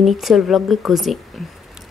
Inizio il vlog così,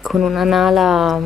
con una nala,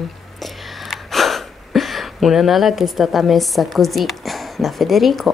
una nala che è stata messa così da Federico,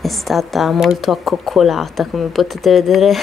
è stata molto accoccolata come potete vedere,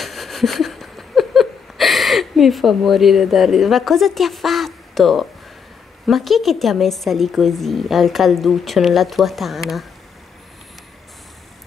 mi fa morire da ridere, ma cosa ti ha fatto? Ma chi è che ti ha messa lì così, al calduccio, nella tua tana?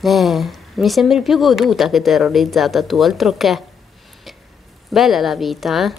Eh, mi sembri più goduta che terrorizzata tu, altro che... Bella la vita, eh?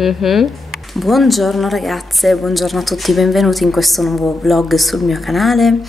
Mm-hmm. Buongiorno ragazze, buongiorno a tutti, benvenuti in questo nuovo vlog sul mio canale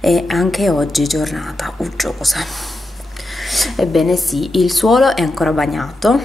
e anche oggi giornata uggiosa. Ebbene sì, il suolo è ancora bagnato,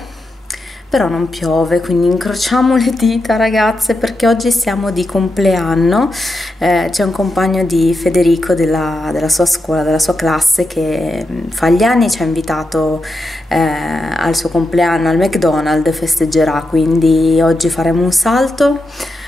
però non piove quindi incrociamo le dita ragazze perché oggi siamo di compleanno. Eh, c'è un compagno di Federico della, della, sua scuola della sua classe che mm, fa gli anni ci ha invitato eh, al suo compleanno al McDonald's festeggerà quindi oggi faremo un salto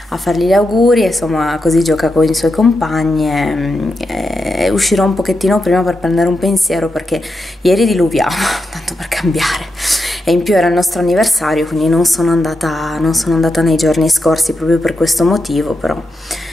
a fargli gli auguri, insomma così gioca con i suoi compagni e, mm, e uscirò un pochettino prima per prendere un pensiero perché ieri diluviava, tanto per cambiare e in più era il nostro anniversario quindi non sono andata, non sono andata nei giorni scorsi proprio per questo motivo però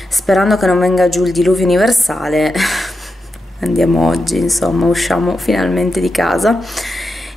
sperando che non venga giù il diluvio universale andiamo oggi insomma usciamo finalmente di casa.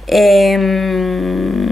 E, mm,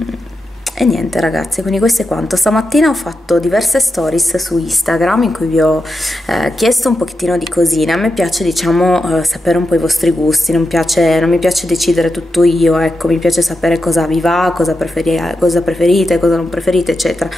e niente ragazzi, quindi questo è quanto. Stamattina ho fatto diverse stories su Instagram in cui vi ho eh, chiesto un pochettino di cosine. A me piace diciamo eh, sapere un po' i vostri gusti, non, piace, non, mi piace decidere tutto io, ecco, mi piace sapere cosa vi va, cosa, cosa preferite, cosa non preferite, eccetera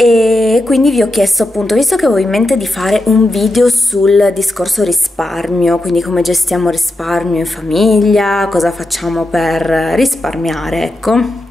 e quindi vi ho chiesto appunto visto che avevo in mente di fare un video sul discorso risparmio quindi come gestiamo risparmio in famiglia cosa facciamo per risparmiare ecco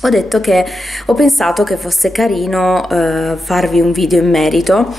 ho detto che ho pensato che fosse carino eh, farvi un video in merito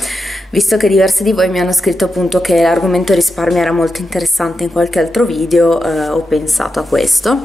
visto che diversi di voi mi hanno scritto appunto che l'argomento risparmio era molto interessante in qualche altro video eh, ho pensato a questo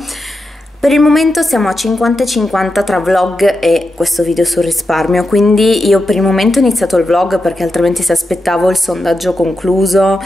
per il momento siamo a 50-50 tra vlog e questo video sul risparmio, quindi io per il momento ho iniziato il vlog perché altrimenti se aspettavo il sondaggio concluso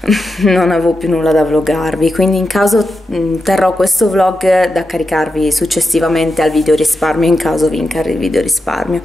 non avevo più nulla da vloggarvi, quindi in caso mm, terrò questo vlog da caricarvi successivamente al video risparmio in caso vinca il video risparmio.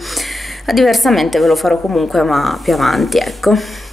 Diversamente ve lo farò comunque ma più avanti, ecco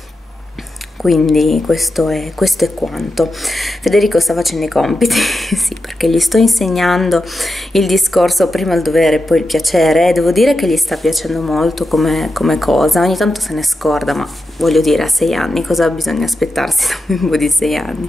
quindi questo è, questo è quanto. Federico sta facendo i compiti sì perché gli sto insegnando il discorso prima il dovere poi il piacere devo dire che gli sta piacendo molto come, come cosa. Ogni tanto se ne scorda ma voglio dire a sei anni cosa bisogna aspettarsi da un bimbo di sei anni?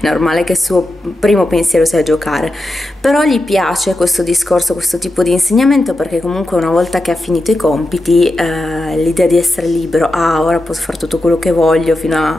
È normale che il suo primo pensiero sia giocare. Però gli piace questo discorso questo tipo di insegnamento perché comunque una volta che ha finito i compiti eh, l'idea di essere libero ah ora posso fare tutto quello che voglio fino a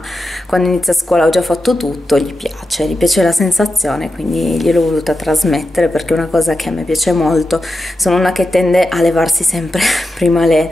quando inizia scuola ho già fatto tutto, gli piace, gli piace la sensazione, quindi gliel'ho voluta trasmettere perché è una cosa che a me piace molto. Sono una che tende a levarsi sempre prima le,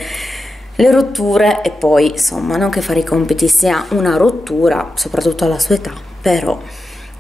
le rotture e poi insomma non che fare i compiti sia una rottura, soprattutto alla sua età, però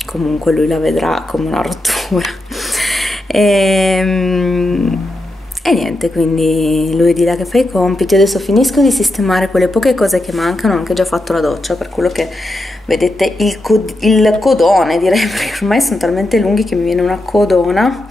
comunque lui la vedrà come una rottura. Ehm, e niente, quindi lui di là che fa i compiti, adesso finisco di sistemare quelle poche cose che mancano, ho anche già fatto la doccia, per quello che vedete il, cod il codone direi, perché ormai sono talmente lunghi che mi viene una codona,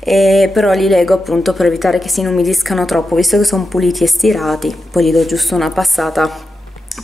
e però li leggo appunto per evitare che si inumidiscano troppo, visto che sono puliti e stirati, poi gli do giusto una passata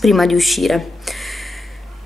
prima di uscire.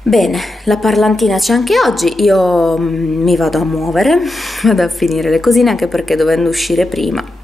Bene, la parlantina c'è anche oggi, io mm, mi vado a muovere, vado a finire le cosine anche perché dovendo uscire prima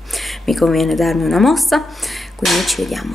mi conviene darmi una mossa, quindi ci vediamo.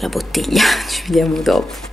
La bottiglia, ci vediamo dopo.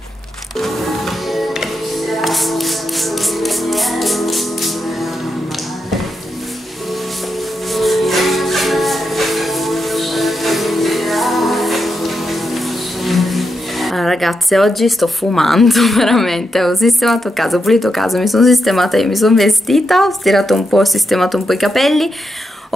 ragazze oggi sto fumando veramente. Ho sistemato casa ho pulito casa mi sono sistemata io mi sono vestita ho stirato un po' ho sistemato un po' i capelli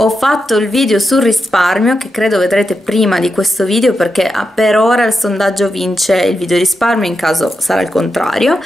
ho fatto il video sul risparmio che credo vedrete prima di questo video perché per ora il sondaggio vince il video risparmio in caso sarà il contrario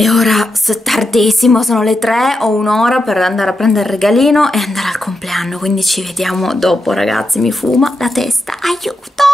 e ora tardissimo, sono le 3, ho un'ora per andare a prendere il regalino e andare al compleanno, quindi ci vediamo dopo ragazzi, mi fuma la testa, aiuto!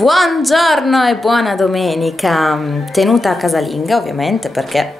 Buongiorno e buona domenica, tenuta casalinga ovviamente perché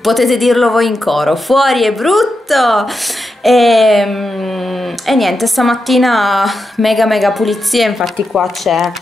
potete dirlo voi in coro, fuori è brutto! E, mm, e niente, stamattina mega mega pulizia, infatti qua c'è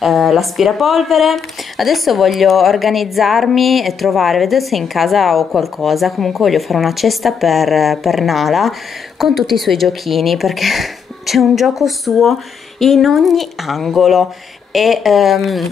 eh, l'aspirapolvere. Adesso voglio organizzarmi e trovare, vedete se in casa ho qualcosa, comunque voglio fare una cesta per, per Nala con tutti i suoi giochini perché c'è un gioco suo in ogni angolo e um,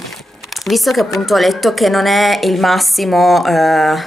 visto che appunto ho letto che non è il massimo uh,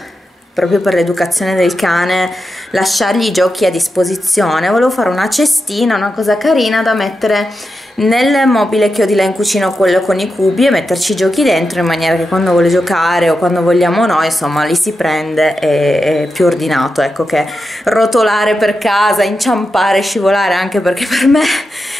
proprio per l'educazione del cane lasciargli i giochi a disposizione volevo fare una cestina una cosa carina da mettere nel mobile che ho di là in cucina quello con i cubi e metterci i giochi dentro in maniera che quando vuole giocare o quando vogliamo noi insomma li si prende e è più ordinato ecco che rotolare per casa inciampare scivolare anche perché per me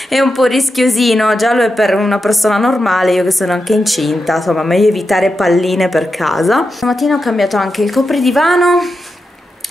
è un po' rischiosino. Già lo è per una persona normale io che sono anche incinta insomma meglio evitare palline per casa. Stamattina ho cambiato anche il copridivano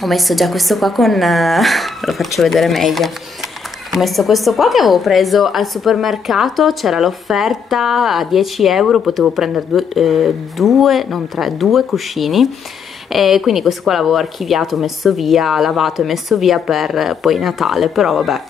ho messo già questo qua con lo faccio vedere meglio ho messo questo qua che avevo preso al supermercato c'era l'offerta a 10 euro potevo prendere due, eh, due non tre due cuscini. E quindi questo qua l'avevo archiviato messo via lavato e messo via per poi Natale. Però vabbè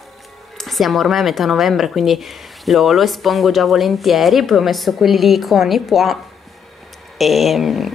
siamo ormai a metà novembre quindi lo, lo espongo già volentieri. Poi ho messo quelli lì con i pois e,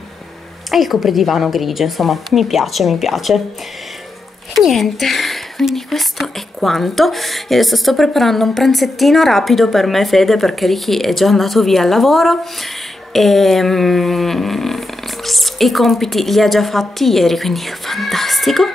e il copridivano grigio insomma mi piace mi piace. Niente quindi questo è quanto. E adesso sto preparando un pranzettino rapido per me Fede perché Ricky è già andato via al lavoro. E um, i compiti li ha già fatti ieri quindi è fantastico.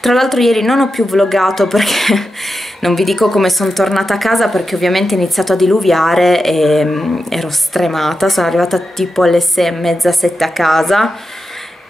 Tra l'altro ieri non ho più vloggato perché non vi dico come sono tornata a casa perché ovviamente è iniziato a diluviare e um, ero stremata. Sono arrivata tipo alle sei e mezza sette a casa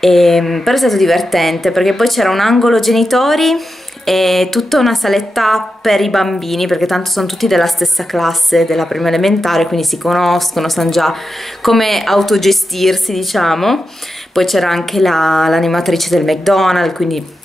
e, però è stato divertente perché poi c'era un angolo genitori e tutta una saletta per i bambini perché tanto sono tutti della stessa classe della prima elementare quindi si conoscono, sanno già come autogestirsi diciamo. Poi c'era anche la, l'animatrice del McDonald's quindi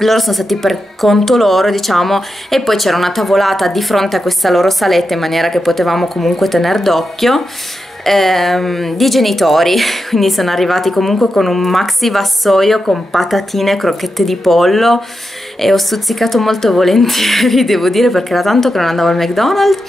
loro sono stati per conto loro diciamo e poi c'era una tavolata di fronte a questa loro saletta in maniera che potevamo comunque tenere d'occhio ehm, di genitori, quindi sono arrivati comunque con un maxi vassoio con patatine e crocchette di pollo e ho stuzzicato molto volentieri, devo dire, perché era tanto che non andavo al McDonald's.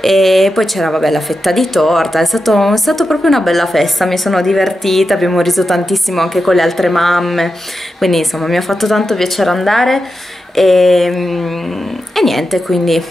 E poi c'era vabbè la fetta di torta, è stato proprio una bella festa, mi sono divertita, abbiamo riso tantissimo anche con le altre mamme, quindi insomma mi ha fatto tanto piacere andare. E, e niente, quindi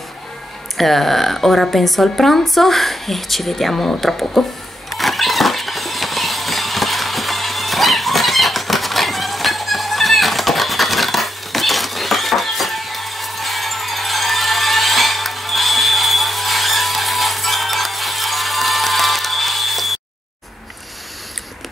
Uh, ora penso al pranzo e ci vediamo tra poco.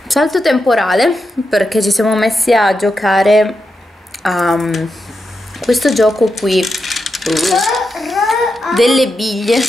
Salto temporale perché ci siamo messi a giocare a um, questo gioco qui delle biglie.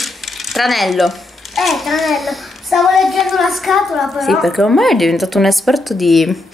Tranello. Eh tranello stavo leggendo la scatola però. Sì perché ormai è diventato un esperto di,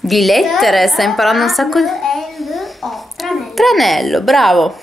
di lettere sta imparando un sacco di tranello. tranello bravo.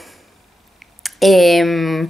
E ehm,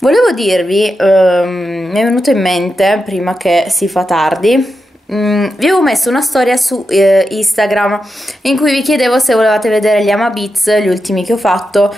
volevo dirvi um, mi è venuto in mente prima che si fa tardi Mm, vi avevo messo una storia su eh, Instagram in cui vi chiedevo se volevate vedere gli Ama Beats, gli ultimi che ho fatto,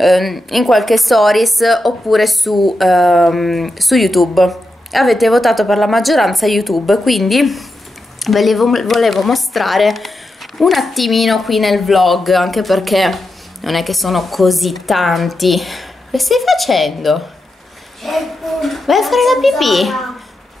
ehm, in qualche stories oppure su, ehm, su YouTube. Avete votato per la maggioranza YouTube, quindi ve li volevo mostrare un attimino qui nel vlog, anche perché non è che sono così tanti. Che stai facendo? Vai a fare la pipì?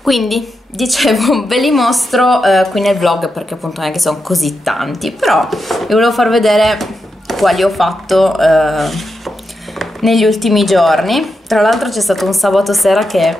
Quindi, dicevo, ve li mostro eh, qui nel vlog perché appunto non è che sono così tanti, però vi volevo far vedere quali ho fatto eh, negli ultimi giorni. Tra l'altro c'è stato un sabato sera che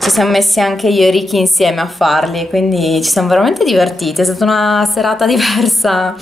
ci siamo messi anche io e Ricky insieme a farli, quindi ci siamo veramente divertiti. È stata una serata diversa,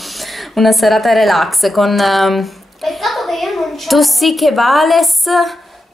una serata relax con... Eh, Peccato che io non c'ho. Tu sì che vales,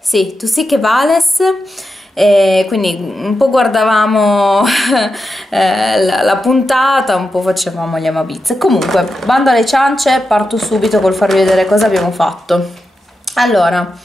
sì, tu sì che vales e quindi un po' guardavamo eh, la, la, puntata, un po' facevamo gli amabiz. Comunque, bando alle ciance, parto subito col farvi vedere cosa abbiamo fatto. Allora,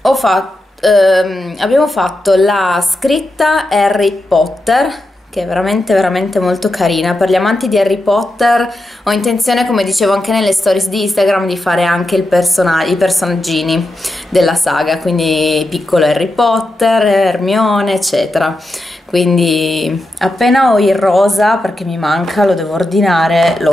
ho fatto ehm, abbiamo fatto la scritta Harry Potter che è veramente veramente molto carina. Per gli amanti di Harry Potter ho intenzione come dicevo anche nelle stories di Instagram di fare anche il persona- i personaggini della saga quindi piccolo Harry Potter Hermione eccetera. Quindi appena ho il rosa perché mi manca lo devo ordinare lo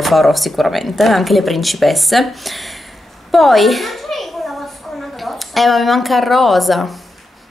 farò sicuramente anche le principesse. Poi eh ma mi manca il rosa.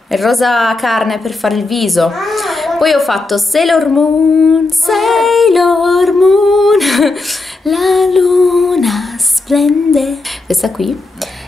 Il rosa carne per fare il viso. Ah, poi ho fatto Sailor Moon, Sailor Moon, la luna splende. Questa qui.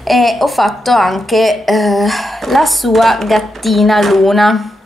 E ho fatto anche eh, la sua gattina Luna.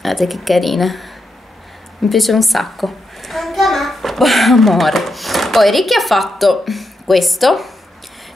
Guardate che carina. Mi piace un sacco. anche a me. Amore. Poi Ricky ha fatto questo.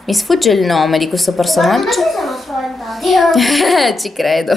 Mi sfugge il nome di questo personaggio. Spaventati. Ci credo.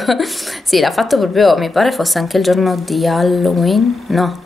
Sì, l'ha fatto proprio, mi pare fosse anche il giorno di Halloween. No.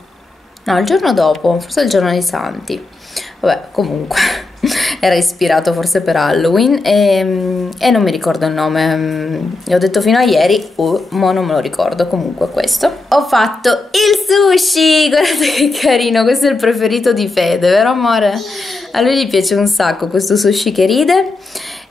No, il giorno dopo, forse il giorno dei Santi. Vabbè, comunque, era ispirato forse per Halloween e, e non mi ricordo il nome. mm, L'ho detto fino a ieri, uh, ma non me lo ricordo. Comunque, questo. Ho fatto il sushi, guardate che carino. Questo è il preferito di Fede, vero amore? A lui gli piace un sacco questo sushi che ride.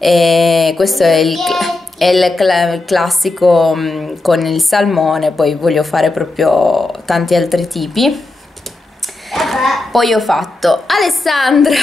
E questo è il, è il il classico mm, con il salmone, poi voglio fare proprio tanti altri tipi. Poi ho fatto Alessandra.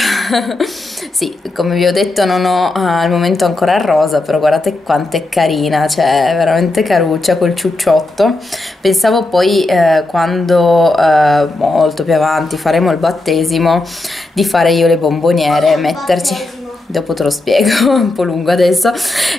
sì, come vi ho detto non ho ah, al momento ancora rosa, però guardate quanto è carina, cioè veramente caruccia col ciucciotto. Pensavo poi eh, quando eh, molto più avanti faremo il battesimo di fare io le bomboniere e metterci? Dopo te lo spiego, un po' lungo adesso.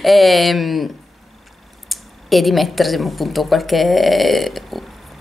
Ehm, e di mettere appunto qualche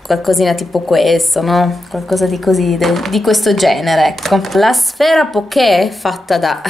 qualcosina tipo questo, no? Qualcosa di così, de- di questo genere, ecco. La sfera poké fatta da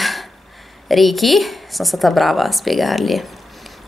Ricky, sono stata brava a spiegargli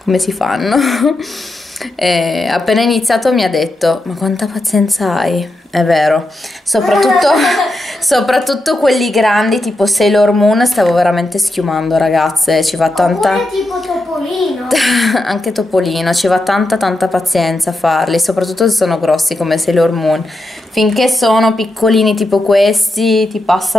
come si fanno. E appena iniziato mi ha detto: Ma quanta pazienza hai? È vero, soprattutto, soprattutto quelli grandi, tipo Sailor Moon, stavo veramente schiumando, ragazze. Ci va tanta. oppure tipo Topolino. Anche Topolino, ci va tanta tanta pazienza a farli, soprattutto se sono grossi come Sailor Moon. Finché sono piccolini tipo questi ti passa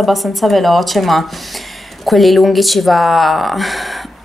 abbastanza veloce, ma quelli lunghi ci va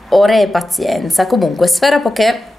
ore e pazienza. Comunque, sfera poké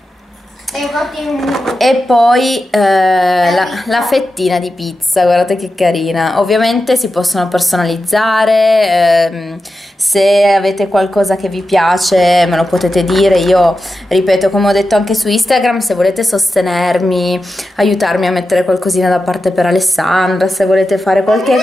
E poi eh, la, la fettina di pizza, guardate che carina. Ovviamente si possono personalizzare, ehm, se avete qualcosa che vi piace me lo potete dire. Io ripeto, come ho detto anche su Instagram, se volete sostenermi, aiutarmi a mettere qualcosina da parte per Alessandra, se volete fare qualche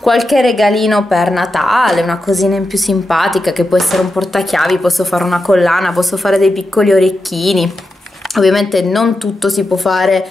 qualche regalino per Natale, una cosina in più simpatica che può essere un portachiavi, posso fare una collana, posso fare dei piccoli orecchini. Ovviamente non tutto si può fare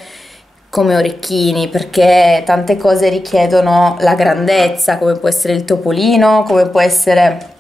come orecchini perché tante cose richiedono la grandezza, come può essere il topolino, come può essere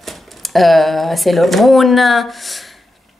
eh, Sailor Moon.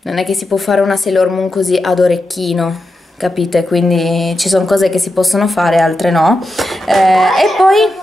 Non è che si può fare una Sailor Moon così ad orecchino, capite? Quindi ci sono cose che si possono fare, altre no. Eh, e poi...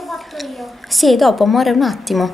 Sì, dopo, amore, un attimo.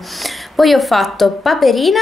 Poi ho fatto Paperina,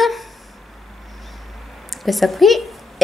questa qui,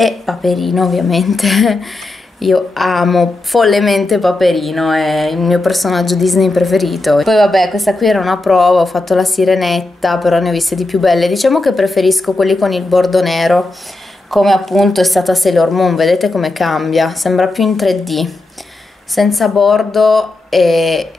e Paperino, ovviamente. Io amo follemente Paperino, è il mio personaggio Disney preferito. Poi vabbè, questa qui era una prova, ho fatto la sirenetta, però ne ho viste di più belle. Diciamo che preferisco quelli con il bordo nero, come appunto è stata Sailor Moon, vedete come cambia, sembra più in 3D. Senza bordo e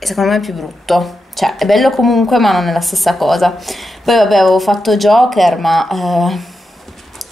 secondo me è più brutto. Cioè, è bello comunque, ma non è la stessa cosa. Poi vabbè, avevo fatto Joker, ma eh,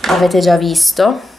l'avete già visto.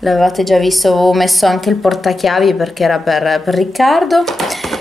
L'avevate già visto, avevo messo anche il portachiavi perché era per, per Riccardo.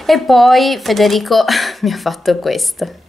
E poi Federico mi ha fatto questo.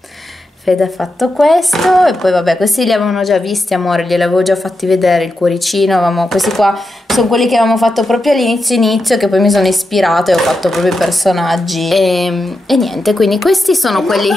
Fede ha fatto questo e poi vabbè questi li avevano già visti amore, glieli avevo già fatti vedere il cuoricino, avevamo, questi qua sono quelli che avevamo fatto proprio all'inizio inizio che poi mi sono ispirato e ho fatto proprio i personaggi e, e niente, quindi questi sono quelli...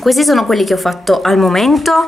Questi sono quelli che ho fatto al momento.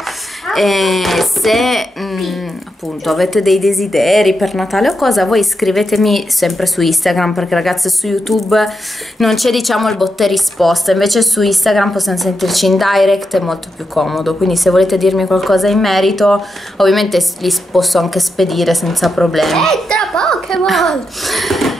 E se mm, appunto avete dei desideri per Natale o cosa voi scrivetemi sempre su Instagram perché ragazze su YouTube non c'è diciamo il botte risposta. Invece su Instagram possiamo sentirci in direct è molto più comodo. Quindi se volete dirmi qualcosa in merito ovviamente li posso anche spedire senza problemi. Entra Pokémon!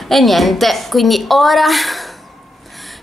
e niente quindi ora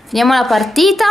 finiamo la partita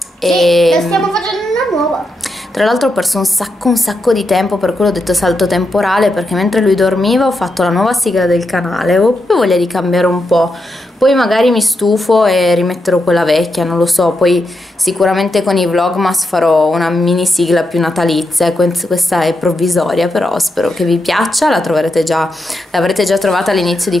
e Sì, la stiamo facendo una nuova. tra l'altro ho perso un sacco un sacco di tempo per quello ho detto salto temporale perché mentre lui dormiva ho fatto la nuova sigla del canale. Avevo proprio voglia di cambiare un po' poi magari mi stufo e rimetterò quella vecchia non lo so. Poi sicuramente con i vlogmas farò una mini sigla più natalizia que- questa è provvisoria però spero che vi piaccia la troverete già l'avrete già trovata all'inizio di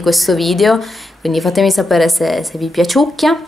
questo video. Quindi fatemi sapere se, se vi piaciucchia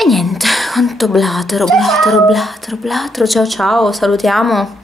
e niente, quanto blatero, blatero, blatero, blatero. Ciao ciao, salutiamo.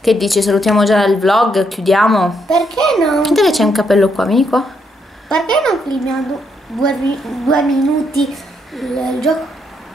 Che dici? Salutiamo già il vlog, chiudiamo. Perché no? Che c'è un capello qua, vieni qua. Perché non filmiamo due, due minuti il, gioco?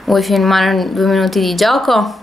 Vuoi filmare due minuti di gioco?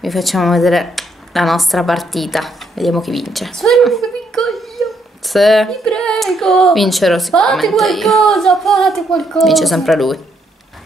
Vi facciamo vedere la nostra partita. Vediamo chi vince. Sono vinco io. Se Vi prego. vincerò Fate sicuramente io. qualcosa, fate qualcosa. Vince sempre lui.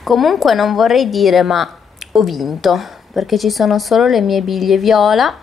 Comunque non vorrei dire ma ho vinto perché ci sono solo le mie biglie viola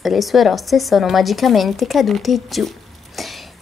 e le sue rosse sono magicamente cadute giù.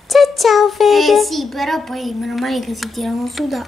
Ciao ciao Fede! Eh sì, però poi meno male che si tirano su da...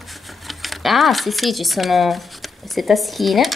Ah sì sì, ci sono queste taschine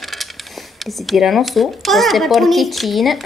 che si tirano su, queste per porticine.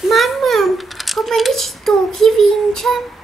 Mamma, come dici tu, chi vince?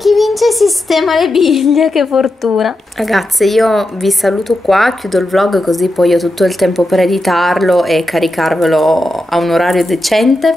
Chi vince sistema le biglie, che fortuna! Ragazze, io vi saluto qua, chiudo il vlog così poi ho tutto il tempo per editarlo e caricarvelo a un orario decente.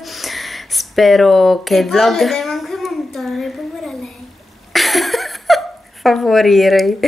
Spero che il vlog devo anche montare, povera lei. favorire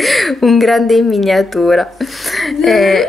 un grande in miniatura. Eh,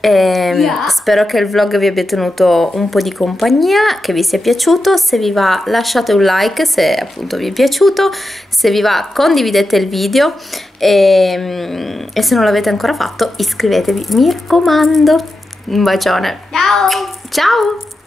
e spero che il vlog vi abbia tenuto un po' di compagnia, che vi sia piaciuto. Se vi va lasciate un like se appunto vi è piaciuto, se vi va condividete il video e, e se non l'avete ancora fatto iscrivetevi, mi raccomando. Un bacione. Ciao! Ciao!